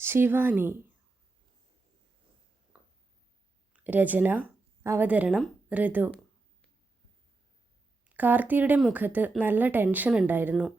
ശിവാനി. രചന അവതരണം ഋതു. കാർത്തിയുടെ മുഖത്ത് നല്ല ടെൻഷൻ ഉണ്ടായിരുന്നു.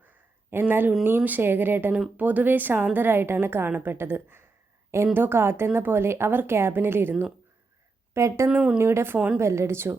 എന്നാൽ ഉണ്ണിയും ശേഖരേട്ടനും പൊതുവെ ശാന്തരായിട്ടാണ് കാണപ്പെട്ടത്. എന്തോ കാത്തെന്ന പോലെ അവർ ക്യാബിനിലിരുന്നു. പെട്ടെന്ന് ഉണ്ണിയുടെ ഫോൺ ബെല്ലടിച്ചു.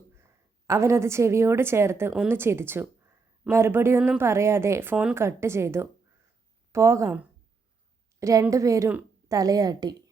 അവനത് ചെവിയോട് ചേർത്ത് ഒന്ന് ചിരിച്ചു. മറുപടിയൊന്നും പറയാതെ ഫോൺ കട്ട് ചെയ്തു. പോകാം. രണ്ടുപേരും തലയാട്ടി.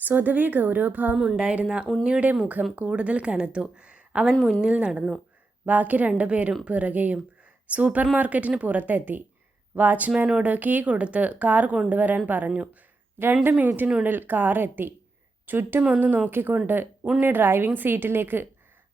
സ്വതവേ ഗൗരവഭാവം ഉണ്ടായിരുന്ന ഉണ്ണിയുടെ മുഖം കൂടുതൽ കനത്തു. അവൻ മുന്നിൽ നടന്നു. ബാക്കി രണ്ടുപേരും പിറകെയും സൂപ്പർ മാർക്കറ്റിന് പുറത്തെത്തി. വാച്ച്മാനോട് കീ കൊടുത്ത് കാർ കൊണ്ടുവരാൻ പറഞ്ഞു. രണ്ട് മിനിറ്റിനുള്ളിൽ കാർ എത്തി. ചുറ്റുമൊന്ന് നോക്കിക്കൊണ്ട് ഉണ്ണി ഡ്രൈവിംഗ് സീറ്റിലേക്ക്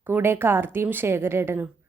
കൂടെ കാർത്തിയും ശേഖരേട്ടനും.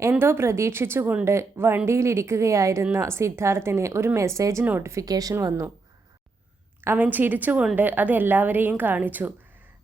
എന്തോ പ്രതീക്ഷിച്ചുകൊണ്ട് വണ്ടിയിലിരിക്കുകയായിരുന്ന സിദ്ധാർത്ഥിന് ഒരു മെസ്സേജ് നോട്ടിഫിക്കേഷൻ വന്നു. അവൻ ചിരിച്ചുകൊണ്ട് അത് എല്ലാവരെയും കാണിച്ചു.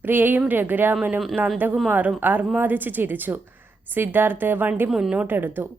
പ്രിയയും രഘുരാമനും നന്ദകുമാറും അർമാദിച്ച് ചിരിച്ചു. സിദ്ധാർത്ഥ് വണ്ടി മുന്നോട്ടെടുത്തു.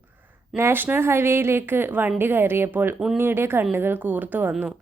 നാഷണൽ ഹൈവേയിലേക്ക് വണ്ടി കയറിയപ്പോൾ ഉണ്ണിയുടെ കണ്ണുകൾ കൂർത്തു വന്നു.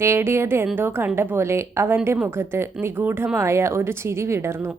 തേടിയത് എന്തോ കണ്ട പോലെ അവന്റെ മുഖത്ത് നിഗൂഢമായ ഒരു ചിരി വിടർന്നു.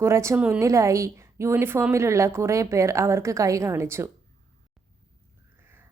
കുറച്ചു മുന്നിലായി യൂണിഫോമിലുള്ള കുറേ പേർ അവർക്ക് കൈ കാണിച്ചു.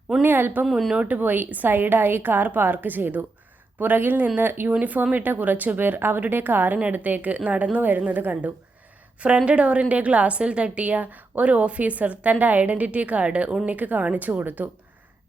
ഉണ്ണി അല്പം മുന്നോട്ട് പോയി സൈഡായി കാർ പാർക്ക് ചെയ്തു. പുറകിൽ നിന്ന് യൂണിഫോം ഇട്ട കുറച്ചുപേർ അവരുടെ കാറിനടുത്തേക്ക് നടന്നു വരുന്നത് കണ്ടു. ഫ്രണ്ട് ഡോറിന്റെ ഗ്ലാസ്സിൽ തട്ടിയ ഒരു ഓഫീസർ തന്റെ ഐഡന്റിറ്റി കാർഡ് ഉണ്ണിക്ക് കാണിച്ചു കൊടുത്തു.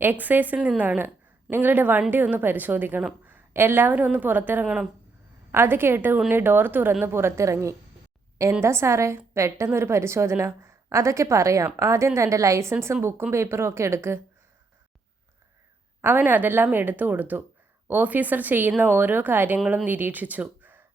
എക്സൈസിൽ നിന്നാണ്. നിങ്ങളുടെ വണ്ടി ഒന്ന് പരിശോധിക്കണം. എല്ലാവരും ഒന്ന് പുറത്തിറങ്ങണം. അത് കേട്ട് ഉണ്ണി ഡോർ തുറന്ന് പുറത്തിറങ്ങി. എന്താ സാറേ? പെട്ടെന്നൊരു പരിശോധന. അതൊക്കെ പറയാം. ആദ്യം തന്റെ ലൈസൻസും ബുക്കും പേപ്പറും ഒക്കെ എടുക്ക്. അവൻ അതെല്ലാം എടുത്തു കൊടുത്തു. ഓഫീസർ ചെയ്യുന്ന ഓരോ കാര്യങ്ങളും നിരീക്ഷിച്ചു.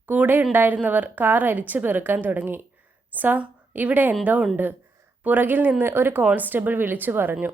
കൂടെ ഉണ്ടായിരുന്നവർ കാർ അരിച്ചു പെറുക്കാൻ തുടങ്ങി. സാ ഇവിടെ എന്തോ ഉണ്ട്. പുറകിൽ നിന്ന് ഒരു കോൺസ്റ്റബിൾ വിളിച്ചു പറഞ്ഞു.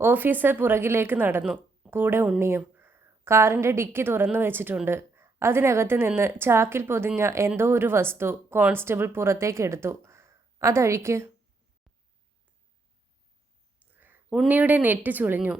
ഓഫീസർ പുറകിലേക്ക് നടന്നു. കൂടെ ഉണ്ണിയും. കാറിന്റെ ഡിക്കി തുറന്നു വെച്ചിട്ടുണ്ട്. അതിനകത്ത് നിന്ന് ചാക്കിൽ പൊതിഞ്ഞ എന്തോ ഒരു വസ്തു കോൺസ്റ്റബിൾ പുറത്തേക്കെടുത്തു അതഴിക്ക്. ഉണ്ണിയുടെ നെറ്റ് ചുളിഞ്ഞു.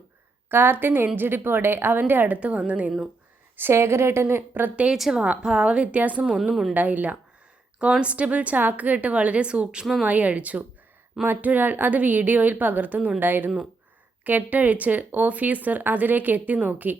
കാർത്തി നെഞ്ചിടിപ്പോടെ അവന്റെ അടുത്ത് വന്നു നിന്നു. ശേഖരേട്ടന് പ്രത്യേകിച്ച് ഭാവവ്യത്യാസം ഒന്നും ഉണ്ടായില്ല. കോൺസ്റ്റബിൾ ചാക്ക് കെട്ട് വളരെ സൂക്ഷ്മമായി അഴിച്ചു. മറ്റൊരാൾ അത് വീഡിയോയിൽ പകർത്തുന്നുണ്ടായിരുന്നു. കെട്ടഴിച്ച് ഓഫീസർ അതിലേക്ക് എത്തി നോക്കി.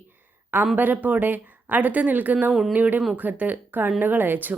അമ്പരപ്പോടെ അടുത്ത് നിൽക്കുന്ന ഉണ്ണിയുടെ മുഖത്ത് കണ്ണുകൾ അയച്ചു.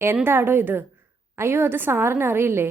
എന്താടോ ഇത്? അയ്യോ അത് സാറിന് അറിയില്ലേ?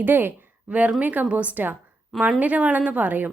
ഇതേ വെർമി കമ്പോസ്റ്റാ. മണ്ണിര വളമെന്ന് പറയും.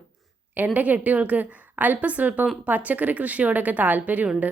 എന്റെ കെട്ടികൾക്ക് അല്പസ്വല്പം പച്ചക്കറി കൃഷിയോടൊക്കെ താല്പര്യമുണ്ട്.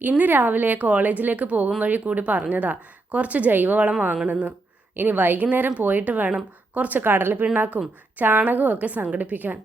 ഇന്ന് രാവിലെ കോളേജിലേക്ക് പോകും വഴി കൂടി പറഞ്ഞതാ കുറച്ച് ജൈവവളം വാങ്ങണമെന്ന്. ഇനി വൈകുന്നേരം പോയിട്ട് വേണം കുറച്ച് കടലപ്പിണ്ണാക്കും ചാണകവും ഒക്കെ സംഘടിപ്പിക്കാൻ.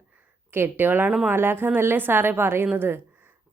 കെട്ടിയോളാണ് മാലാഖ എന്നല്ലേ സാറേ പറയുന്നത്?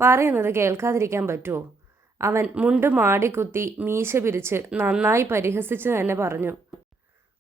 പറയുന്നത് കേൾക്കാതിരിക്കാൻ പറ്റുമോ അവൻ മുണ്ട് മാടിക്കുത്തി മീശ പിരിച്ച് നന്നായി പരിഹസിച്ചു തന്നെ പറഞ്ഞു.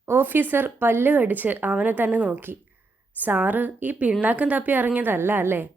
ഓഫീസർ പല്ല് കടിച്ച് അവനെ തന്നെ നോക്കി. സാറ് ഈ പിണ്ണാക്കം തപ്പി ഇറങ്ങിയതല്ല അല്ലേ?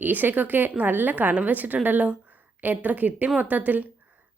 കീശയ്ക്കൊക്കെ നല്ല കനം വെച്ചിട്ടുണ്ടല്ലോ. എത്ര കിട്ടി മൊത്തത്തിൽ?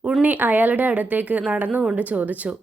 ഉണ്ണി അയാളുടെ അടുത്തേക്ക് നടന്നുകൊണ്ട് ചോദിച്ചു.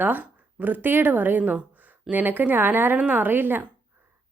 ഡാ വൃത്തികേട് പറയുന്നോ? നിനക്ക് ഞാനാരാണെന്ന് അറിയില്ല.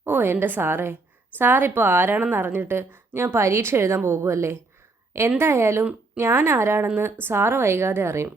ഓ എന്റെ സാറേ. സാറിപ്പോൾ ആരാണെന്ന് അറിഞ്ഞിട്ട് ഞാൻ പരീക്ഷ എഴുതാൻ പോകുമല്ലേ എന്തായാലും ഞാൻ ആരാണെന്ന് സാറ് വൈകാതെ അറിയും.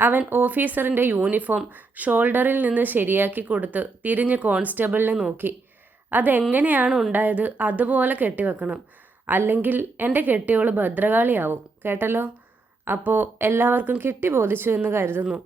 അവൻ ഓഫീസറിന്റെ യൂണിഫോം ഷോൾഡറിൽ നിന്ന് ശരിയാക്കി കൊടുത്ത് തിരിഞ്ഞ് കോൺസ്റ്റബിളിനെ നോക്കി. അതെങ്ങനെയാണ് ഉണ്ടായത് അതുപോലെ കെട്ടിവെക്കണം. അല്ലെങ്കിൽ എന്റെ കെട്ടിയോൾ ഭദ്രകാളിയാവും കേട്ടല്ലോ? അപ്പോൾ എല്ലാവർക്കും കിട്ടി ബോധിച്ചു എന്ന് കരുതുന്നു.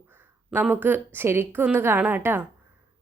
നമുക്ക് ശരിക്കൊന്ന് കാണാട്ടാ.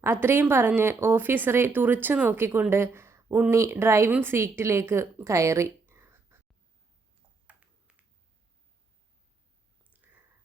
അത്രയും പറഞ്ഞ് ഓഫീസറെ തുറിച്ചു നോക്കിക്കൊണ്ട് ഉണ്ണി ഡ്രൈവിംഗ് സീറ്റിലേക്ക് കയറി.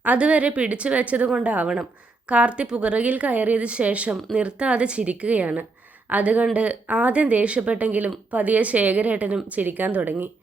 അതുവരെ പിടിച്ചു വെച്ചത് കൊണ്ടാവണം കാർത്തി പുകറകിൽ കയറിയത് ശേഷം നിർത്താതെ ചിരിക്കുകയാണ്. അതുകണ്ട് ആദ്യം ദേഷ്യപ്പെട്ടെങ്കിലും പതിയെ ശേഖരേട്ടനും ചിരിക്കാൻ തുടങ്ങി.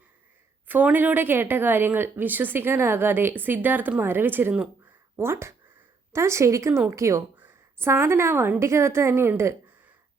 ഫോണിലൂടെ കേട്ട കാര്യങ്ങൾ വിശ്വസിക്കാനാകാതെ സിദ്ധാർത്ഥ് മരവിച്ചിരുന്നു. വാട്ട്? താൻ ശരിക്കും നോക്കിയോ? സാധനം ആ വണ്ടിക്കകത്ത് തന്നെയുണ്ട്.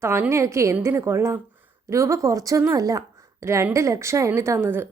തന്നെയൊക്കെ എന്തിന് കൊള്ളാം? രൂപ കുറച്ചൊന്നുമല്ല രണ്ട് ലക്ഷം എണ്ണി തന്നത്.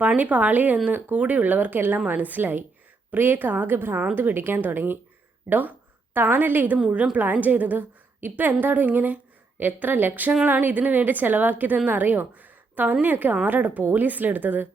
പണി എന്ന് കൂടിയുള്ളവർക്കെല്ലാം മനസ്സിലായി. പ്രിയക്ക് ആകെ ഭ്രാന്ത് പിടിക്കാൻ തുടങ്ങി. ഡോ താനല്ലേ ഇത് മുഴുവൻ പ്ലാൻ ചെയ്തത്? ഇപ്പം എന്താടോ ഇങ്ങനെ? എത്ര ലക്ഷങ്ങളാണ് ഇതിനു വേണ്ടി ചെലവാക്കിയതെന്ന് അറിയോ തന്നെയൊക്കെ ആരാടെ പോലീസിലെടുത്തത്.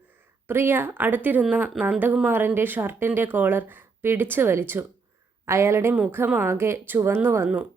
പ്രിയ അടുത്തിരുന്ന നന്ദകുമാറിന്റെ ഷർട്ടിന്റെ കോളർ പിടിച്ചു വലിച്ചു. അയാളുടെ മുഖമാകെ ചുവന്നു വന്നു.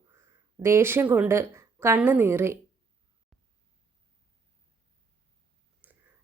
ദേഷ്യം കൊണ്ട് കണ്ണു നീറി.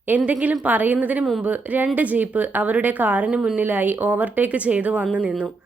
എന്തെങ്കിലും പറയുന്നതിന് മുമ്പ് രണ്ട് ജീപ്പ് അവരുടെ കാറിന് മുന്നിലായി ഓവർടേക്ക് ചെയ്തു വന്നു നിന്നു.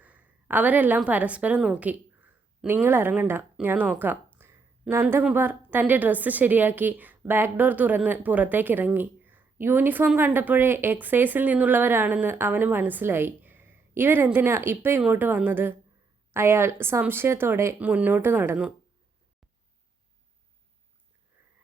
അവരെല്ലാം പരസ്പരം നോക്കി. നിങ്ങൾ ഇറങ്ങണ്ട ഞാൻ നോക്കാം. നന്ദകുമാർ തന്റെ ഡ്രസ്സ് ശരിയാക്കി ബാക്ക് ഡോർ തുറന്ന് പുറത്തേക്കിറങ്ങി യൂണിഫോം കണ്ടപ്പോഴേ എക്സൈസിൽ നിന്നുള്ളവരാണെന്ന് അവന് മനസ്സിലായി. ഇവരെന്തിനാ ഇപ്പം ഇങ്ങോട്ട് വന്നത്? അയാൾ സംശയത്തോടെ മുന്നോട്ട് നടന്നു.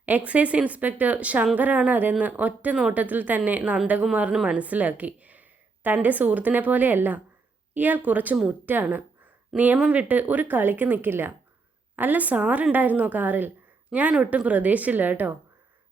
എക്സൈസ് ഇൻസ്പെക്ടർ ശങ്കറാണ് അതെന്ന് ഒറ്റ നോട്ടത്തിൽ തന്നെ നന്ദകുമാറിന് മനസ്സിലാക്കി. തന്റെ സുഹൃത്തിനെ പോലെയല്ല ഇയാൾ കുറച്ച് മുറ്റാണ്. നിയമം വിട്ട് ഒരു കളിക്ക് നിൽക്കില്ല അല്ല സാറുണ്ടായിരുന്നോ കാറിൽ? ഞാൻ ഒട്ടും പ്രതീക്ഷിച്ചില്ല കേട്ടോ.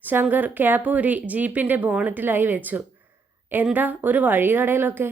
ശങ്കർ ക്യാപ്പ് ഊരി ജീപ്പിന്റെ ബോണറ്റിലായി വെച്ചു. എന്താ ഒരു വഴിതടയിലൊക്കെ?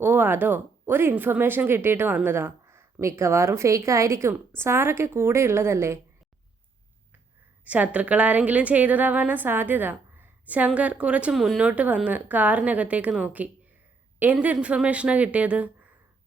ഓ അതോ? ഒരു ഇൻഫർമേഷൻ കിട്ടിയിട്ട് വന്നതാ. മിക്കവാറും ഫേക്ക് ആയിരിക്കും. സാറൊക്കെ കൂടെ ഉള്ളതല്ലേ ശത്രുക്കൾ ആരെങ്കിലും ചെയ്തതാവാനാ സാധ്യത. ശങ്കർ കുറച്ച് മുന്നോട്ട് വന്ന് കാറിനകത്തേക്ക് നോക്കി. എന്ത് ഇൻഫർമേഷനാണ് കിട്ടിയത്?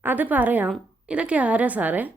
അത് പറയാം. ഇതൊക്കെ ആരാ സാറേ?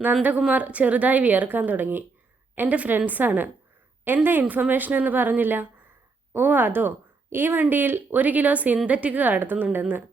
നന്ദകുമാർ ചെറുതായി വിയർക്കാൻ തുടങ്ങി. എന്റെ ഫ്രണ്ട്സാണ്. എന്താ ഇൻഫർമേഷൻ എന്ന് പറഞ്ഞില്ല? ഓ അതോ? ഈ വണ്ടിയിൽ ഒരു കിലോ സിന്തറ്റിക് കടത്തുന്നുണ്ടെന്ന്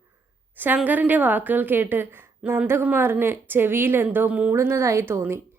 ശങ്കറിന്റെ വാക്കുകൾ കേട്ട് നന്ദകുമാറിന് ചെവിയിൽ എന്തോ മൂളുന്നതായി തോന്നി.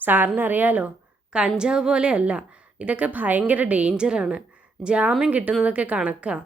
സാറിനറിയാലോ കഞ്ചാവ് പോലെയല്ല ഇതൊക്കെ ഭയങ്കര ഡേഞ്ചറാണ് ജാമ്യം കിട്ടുന്നതൊക്കെ കണക്കാ.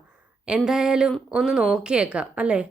എന്തായാലും ഒന്ന് നോക്കിയേക്കാം അല്ലേ?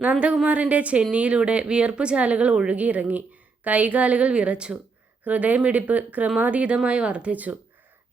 നന്ദകുമാറിന്റെ ചെന്നിയിലൂടെ വിയർപ്പ് ചാലുകൾ ഒഴുകിയിറങ്ങി. കൈകാലുകൾ വിറച്ചു. ഹൃദയമിടിപ്പ് ക്രമാതീതമായി വർദ്ധിച്ചു.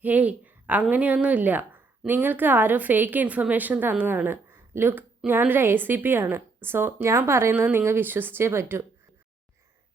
ഹേയ് അങ്ങനെയൊന്നുമില്ല. നിങ്ങൾക്ക് ആരോ ഫേക്ക് ഇൻഫർമേഷൻ തന്നതാണ്. ലുക്ക് ഞാനൊരു എ സി പി ആണ്. സോ ഞാൻ പറയുന്നത് നിങ്ങൾ വിശ്വസിച്ചേ പറ്റൂ.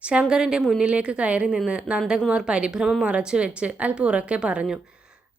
ശങ്കറിന്റെ മുന്നിലേക്ക് കയറി നിന്ന് നന്ദകുമാർ പരിഭ്രമം മറച്ചു വെച്ച് അല്പം ഉറക്കെ പറഞ്ഞു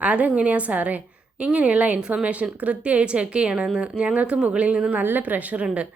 അതെങ്ങനെയാ സാറേ? ഇങ്ങനെയുള്ള ഇൻഫർമേഷൻ കൃത്യമായി ചെക്ക് ചെയ്യണമെന്ന് ഞങ്ങൾക്ക് മുകളിൽ നിന്ന് നല്ല പ്രഷറുണ്ട്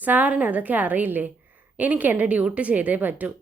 സാറിന് അതൊക്കെ അറിയില്ലേ? എനിക്ക് എന്റെ ഡ്യൂട്ടി ചെയ്തേ പറ്റൂ.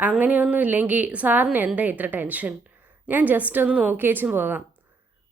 അങ്ങനെയൊന്നും ഇല്ലെങ്കിൽ സാറിന് എന്താ ഇത്ര ടെൻഷൻ ഞാൻ ജസ്റ്റ് ഒന്ന് നോക്കിയേച്ചും പോകാം.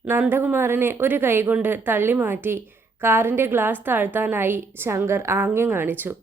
നന്ദകുമാറിനെ ഒരു കൈകൊണ്ട് തള്ളി മാറ്റി കാറിന്റെ ഗ്ലാസ് താഴ്ത്താനായി ശങ്കർ ആംഗ്യം കാണിച്ചു.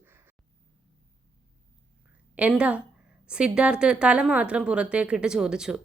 എന്താ? സിദ്ധാർത്ഥ് തല മാത്രം പുറത്തേക്കിട്ട് ചോദിച്ചു.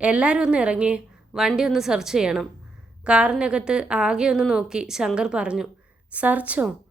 എല്ലാവരും ഒന്ന് ഇറങ്ങി വണ്ടി ഒന്ന് സെർച്ച് ചെയ്യണം. കാറിനകത്ത് ആകെ ഒന്ന് നോക്കി ശങ്കർ പറഞ്ഞു. സെർച്ചോ?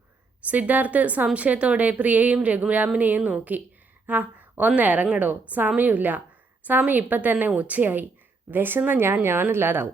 സിദ്ധാർത്ഥ് സംശയത്തോടെ പ്രിയയും രഘുരാമനെയും നോക്കി. ആ ഒന്ന് ഇറങ്ങടോ സമയമില്ല. സമയം ഇപ്പം തന്നെ ഉച്ചയായി. വിശന്ന ഞാൻ ഞാനല്ലാതാവും.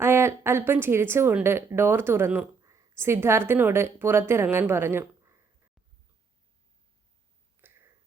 അയാൾ അല്പം ചിരിച്ചുകൊണ്ട് ഡോർ തുറന്നു. സിദ്ധാർത്ഥിനോട് പുറത്തിറങ്ങാൻ പറഞ്ഞു.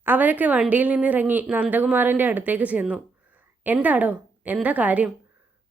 അവരൊക്കെ വണ്ടിയിൽ നിന്നിറങ്ങി നന്ദകുമാറിന്റെ അടുത്തേക്ക് ചെന്നു. എന്താടോ? എന്താ കാര്യം?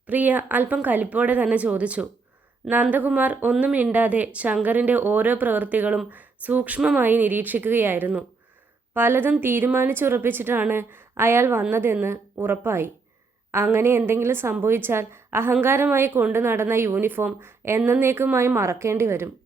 പ്രിയ അല്പം കലിപ്പോടെ തന്നെ ചോദിച്ചു. നന്ദകുമാർ ഒന്നും മിണ്ടാതെ ശങ്കറിന്റെ ഓരോ പ്രവൃത്തികളും സൂക്ഷ്മമായി നിരീക്ഷിക്കുകയായിരുന്നു. പലതും തീരുമാനിച്ചുറപ്പിച്ചിട്ടാണ് അയാൾ വന്നതെന്ന് ഉറപ്പായി. അങ്ങനെ എന്തെങ്കിലും സംഭവിച്ചാൽ അഹങ്കാരമായി കൊണ്ടു നടന്ന യൂണിഫോം എന്നേക്കുമായി മറക്കേണ്ടി വരും.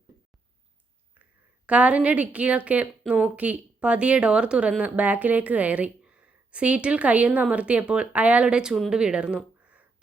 കാറിന്റെ ഡിക്കിയിലൊക്കെ നോക്കി പതിയെ ഡോർ തുറന്ന് ബാക്കിലേക്ക് കയറി. സീറ്റിൽ കയ്യൊന്ന് അമർത്തിയപ്പോൾ അയാളുടെ ചുണ്ട് വിടർന്നു.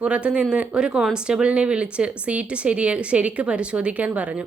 പുറത്തുനിന്ന് ഒരു കോൺസ്റ്റബിളിനെ വിളിച്ച് സീറ്റ് ശരിയ ശരിക്ക് പരിശോധിക്കാൻ പറഞ്ഞു.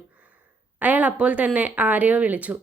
അയാൾ അപ്പോൾ തന്നെ ആരെയോ വിളിച്ചു.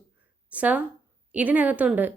സർ ഇതിനകത്തുണ്ട്.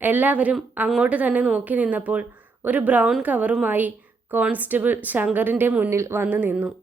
എല്ലാവരും അങ്ങോട്ട് തന്നെ നോക്കി നിന്നപ്പോൾ ഒരു ബ്രൗൺ കവറുമായി കോൺസ്റ്റബിൾ ശങ്കറിന്റെ മുന്നിൽ വന്നു നിന്നു.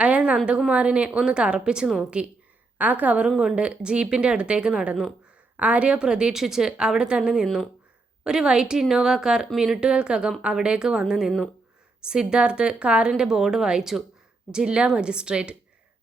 അയാൾ നന്ദകുമാറിനെ ഒന്ന് തറപ്പിച്ചു നോക്കി. ആ കവറും കൊണ്ട് ജീപ്പിന്റെ അടുത്തേക്ക് നടന്നു. ആരെയോ പ്രതീക്ഷിച്ച് അവിടെ തന്നെ നിന്നു. ഒരു വൈറ്റ് ഇന്നോവ കാർ മിനിറ്റുകൾക്കകം അവിടേക്ക് വന്നു നിന്നു. സിദ്ധാർത്ഥ് കാറിന്റെ ബോർഡ് വായിച്ചു. ജില്ലാ മജിസ്ട്രേറ്റ്.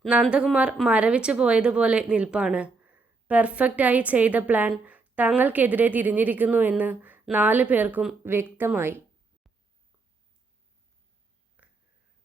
നന്ദകുമാർ മരവിച്ചു പോയതുപോലെ നിൽപ്പാണ്. പെർഫെക്റ്റായി ചെയ്ത പ്ലാൻ തങ്ങൾക്കെതിരെ തിരിഞ്ഞിരിക്കുന്നു എന്ന് നാലു പേർക്കും വ്യക്തമായി.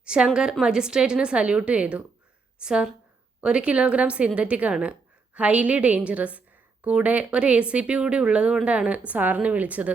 ശങ്കർ മജിസ്ട്രേറ്റിന് സല്യൂട്ട് ചെയ്തു. സർ ഒരു കിലോഗ്രാം സിന്തറ്റിക് ആണ്. ഹൈലി ഡേഞ്ചറസ് കൂടെ ഒരു എ സി പി കൂടി ഉള്ളതുകൊണ്ടാണ് സാറിനെ വിളിച്ചത്.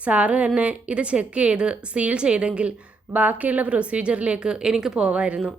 സാറ് തന്നെ ഇത് ചെക്ക് ചെയ്ത് സീൽ ചെയ്തെങ്കിൽ ബാക്കിയുള്ള പ്രൊസീജിയറിലേക്ക് എനിക്ക് പോവായിരുന്നു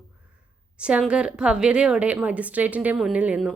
ശങ്കർ ഭവ്യതയോടെ മജിസ്ട്രേറ്റിന്റെ മുന്നിൽ നിന്നു.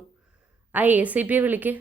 ആ എ സി പിയെ വിളിക്ക്.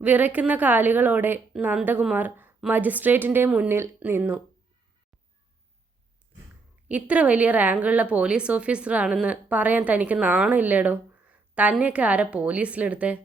വിറയ്ക്കുന്ന കാലുകളോടെ നന്ദകുമാർ മജിസ്ട്രേറ്റിന്റെ മുന്നിൽ നിന്നു. ഇത്ര വലിയ റാങ്കുള്ള പോലീസ് ഓഫീസറാണെന്ന് പറയാൻ തനിക്ക് നാണമില്ലേടോ? തന്നെയൊക്കെ ആരാ പോലീസിലെടുത്തേ?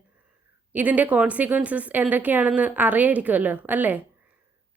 ഇതിന്റെ കോൺസിക്വൻസസ് എന്തൊക്കെയാണെന്ന് അറിയായിരിക്കുമല്ലോ അല്ലേ?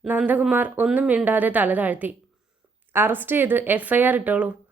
നന്ദകുമാർ ഒന്നും മിണ്ടാതെ തല താഴ്ത്തി. അറസ്റ്റ് ചെയ്ത് എഫ് ഐ ആർ ഇട്ടോളൂ.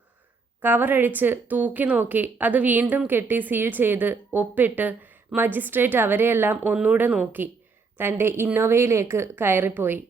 കവറഴിച്ച് തൂക്കി നോക്കി അത് വീണ്ടും കെട്ടി സീൽ ചെയ്ത് ഒപ്പിട്ട് മജിസ്ട്രേറ്റ് അവരെയെല്ലാം ഒന്നുകൂടെ നോക്കി. തന്റെ ഇന്നോവയിലേക്ക് കയറിപ്പോയി.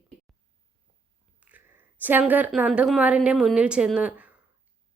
ശങ്കർ നന്ദകുമാറിന്റെ മുന്നിൽ ചെന്ന്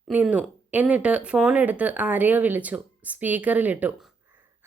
നിന്നു. എന്നിട്ട് ഫോൺ എടുത്ത് ആരെയോ വിളിച്ചു. സ്പീക്കറിലിട്ടു.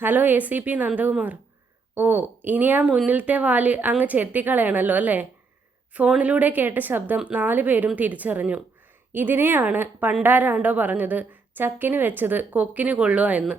Hello A C P Nandakumar. ഓ ഇനി ആ മുന്നിലത്തെ വാൽ അങ്ങ് ചെത്തിക്കളയണല്ലോ അല്ലേ? ഫോണിലൂടെ കേട്ട ശബ്ദം നാലു പേരും തിരിച്ചറിഞ്ഞു. ഇതിനെയാണ് പണ്ടാരാണ്ടോ പറഞ്ഞത് ചക്കിന് വെച്ചത് കൊക്കിന് കൊള്ളുക എന്ന്.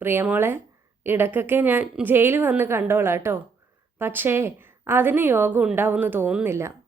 പ്രിയമോളെ ഇടക്കൊക്കെ ഞാൻ ജയിലിൽ വന്ന് കണ്ടോളാട്ടോ. പക്ഷേ അതിന് യോഗം ഉണ്ടാവുമെന്ന് തോന്നുന്നില്ല.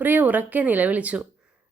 പ്രിയ ഉറക്കെ നിലവിളിച്ചു.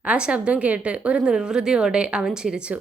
ആ ശബ്ദം കേട്ട് ഒരു നിർവൃതിയോടെ അവൻ ചിരിച്ചു.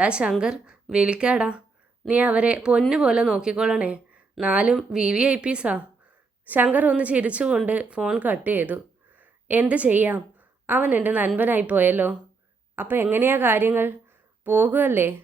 ഡാ ശങ്കർ വിളിക്കാടാ. നീ അവരെ പൊന്നുപോലെ നോക്കിക്കൊള്ളണേ. നാലും വി വി ഐ പീസാ. ശങ്കർ ഒന്ന് ചിരിച്ചുകൊണ്ട് ഫോൺ കട്ട് ചെയ്തു. എന്ത് ചെയ്യാം? അവൻ എന്റെ നൻപനായി പോയല്ലോ. അപ്പം എങ്ങനെയാ കാര്യങ്ങൾ? പോകുമല്ലേ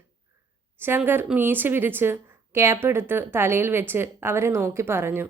ശങ്കർ മീശ വിരിച്ച് ക്യാപ്പെടുത്ത് തലയിൽ വെച്ച് അവരെ നോക്കി പറഞ്ഞു.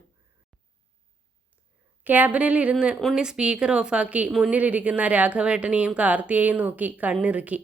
ക്യാബിനിൽ ഇരുന്ന് ഉണ്ണി സ്പീക്കർ ഓഫാക്കി മുന്നിലിരിക്കുന്ന രാഘവേട്ടനെയും കാർത്തിയെയും നോക്കി കണ്ണിറുക്കി.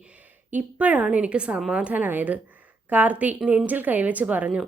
ഇപ്പോഴാണ് എനിക്ക് സമാധാനമായത് കാർത്തി നെഞ്ചിൽ കൈവച്ച് പറഞ്ഞു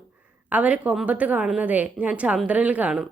അവരെ കൊമ്പത്ത് കാണുന്നതേ ഞാൻ ചന്ദ്രനിൽ കാണും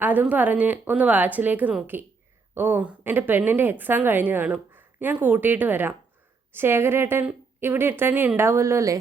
അതും പറഞ്ഞ് ഒന്ന് വാച്ചിലേക്ക് നോക്കി. ഓ എന്റെ പെണ്ണിന്റെ എക്സാം കഴിഞ്ഞ് കാണും. ഞാൻ കൂട്ടിയിട്ട് വരാം. ശേഖരേട്ടൻ ഇവിടെ തന്നെ ഉണ്ടാവുമല്ലോ അല്ലേ?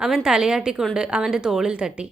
അവൻ തലയാട്ടിക്കൊണ്ട് അവന്റെ തോളിൽ തട്ടി.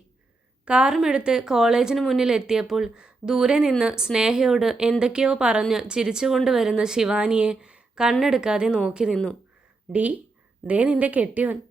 കാറും എടുത്ത് കോളേജിന് മുന്നിൽ എത്തിയപ്പോൾ ദൂരെ നിന്ന് സ്നേഹയോട് എന്തൊക്കെയോ പറഞ്ഞ് ചിരിച്ചുകൊണ്ട് വരുന്ന ശിവാനിയെ കണ്ണെടുക്കാതെ നോക്കി നിന്നു. ഡി ദേ നിന്റെ കെട്ടിയവൻ.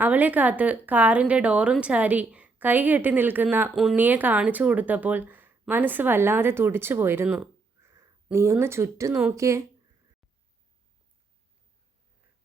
അവളെ കാത്ത് കാറിന്റെ ഡോറും ചാരി കൈ കെട്ടി നിൽക്കുന്ന ഉണ്ണിയെ കാണിച്ചു കൊടുത്തപ്പോൾ മനസ്സ് വല്ലാതെ തുടിച്ചു പോയിരുന്നു. നീയൊന്ന് ചുറ്റും നോക്കിയേ.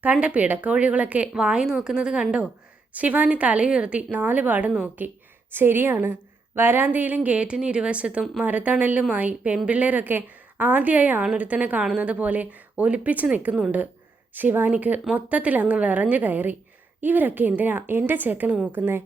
കണ്ട പിടക്കോഴികളൊക്കെ വായി നോക്കുന്നത് കണ്ടോ? ശിവാനി തലയുയർത്തി നാലുപാടും നോക്കി. ശരിയാണ്. വരാന്തയിലും ഗേറ്റിന് ഇരുവശത്തും മരത്തണലിലുമായി പെൺപിള്ളേരൊക്കെ ആദ്യമായി ആണൊരുത്തനെ കാണുന്നത് പോലെ ഒലിപ്പിച്ചു നിൽക്കുന്നുണ്ട്. ശിവാനിക്ക് മൊത്തത്തിൽ അങ്ങ് വിറഞ്ഞു കയറി. ഇവരൊക്കെ എന്തിനാ എന്റെ ചെക്കന് നോക്കുന്നേ?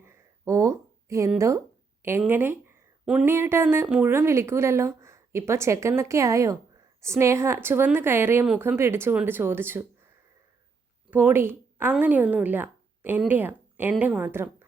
ഓ എന്തോ? എങ്ങനെ? ഉണ്ണിയേട്ടാന്ന് മുഴുവൻ വിളിക്കൂലല്ലോ? ഇപ്പോൾ ചെക്കെന്നൊക്കെ ആയോ? സ്നേഹ ചുവന്ന് കയറിയ മുഖം പിടിച്ചുകൊണ്ട് ചോദിച്ചു. പോടി അങ്ങനെയൊന്നുമില്ല. എന്റെയാ എന്റെ മാത്രം.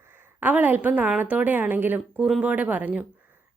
അവൾ അല്പം നാണത്തോടെയാണെങ്കിലും കുറുമ്പോടെ പറഞ്ഞു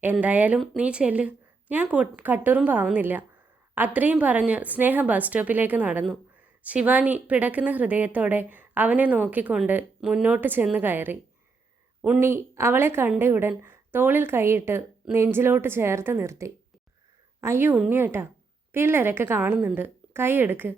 എന്തായാലും നീ ചെല്ല്. ഞാൻ കട്ടുറുമ്പാവുന്നില്ല അത്രയും പറഞ്ഞ് സ്നേഹ ബസ് സ്റ്റോപ്പിലേക്ക് നടന്നു. ശിവാനി പിടക്കുന്ന ഹൃദയത്തോടെ അവനെ നോക്കിക്കൊണ്ട് മുന്നോട്ട് ചെന്ന് കയറി. ഉണ്ണി അവളെ കണ്ടയുടൻ തോളിൽ കൈയിട്ട് നെഞ്ചിലോട്ട് ചേർത്ത് നിർത്തി. അയ്യോ ഉണ്ണിയേട്ടാ പിള്ളേരൊക്കെ കാണുന്നുണ്ട്. കൈയെടുക്ക്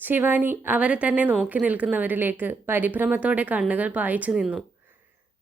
ശിവാനി അവരെ തന്നെ നോക്കി നിൽക്കുന്നവരിലേക്ക് പരിഭ്രമത്തോടെ കണ്ണുകൾ പായിച്ചു നിന്നു.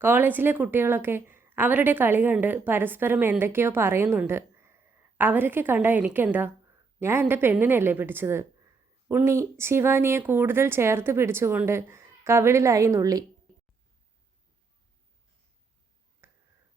കോളേജിലെ കുട്ടികളൊക്കെ അവരുടെ കളി കണ്ട് പരസ്പരം എന്തൊക്കെയോ പറയുന്നുണ്ട്. അവരൊക്കെ കണ്ട എനിക്കെന്താ? ഞാൻ എന്റെ പെണ്ണിനെയല്ലേ പിടിച്ചത്? ഉണ്ണി ശിവാനിയെ കൂടുതൽ ചേർത്ത് പിടിച്ചുകൊണ്ട് കവിളിലായി നുള്ളി.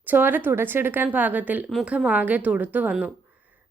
ചോര തുടച്ചെടുക്കാൻ പാകത്തിൽ മുഖമാകെ തുടുത്തു വന്നു.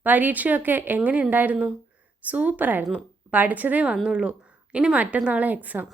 പരീക്ഷയൊക്കെ എങ്ങനെയുണ്ടായിരുന്നു സൂപ്പറായിരുന്നു. പഠിച്ചതേ വന്നുള്ളൂ. ഇനി മറ്റന്നാളെ എക്സാം.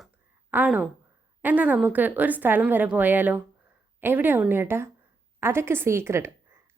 ആണോ? എന്നാൽ നമുക്ക് ഒരു സ്ഥലം വരെ പോയാലോ? എവിടെയാ ഉണ്ണിയേട്ടാ? അതൊക്കെ സീക്രട്ട്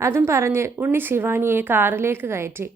അതും പറഞ്ഞ് ഉണ്ണി ശിവാനിയെ കാറിലേക്ക് കയറ്റി.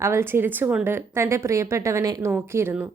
അവൾ ചിരിച്ചുകൊണ്ട് തന്റെ പ്രിയപ്പെട്ടവനെ നോക്കിയിരുന്നു.